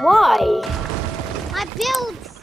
Why? My builds.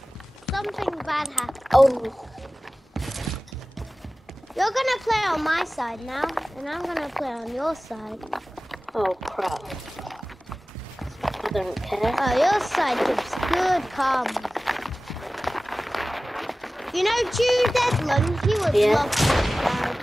Something bad happened. Oh, You're gonna play on my side now, and I'm gonna play on your side. oh crap. I don't care. Oh, your side gives good comms. You know Jude Edlund? He would Yeah. love this side.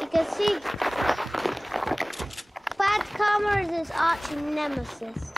Because he... Bad Karma is his arch nemesis.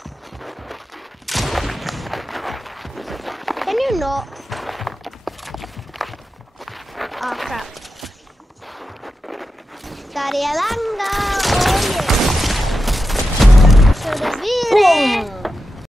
Can you not? Oh crap. Daddy Alanga!